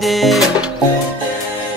day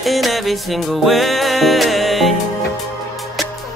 in every single way.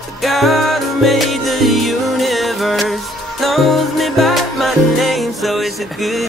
The God who made the universe knows me by my name, so it's a good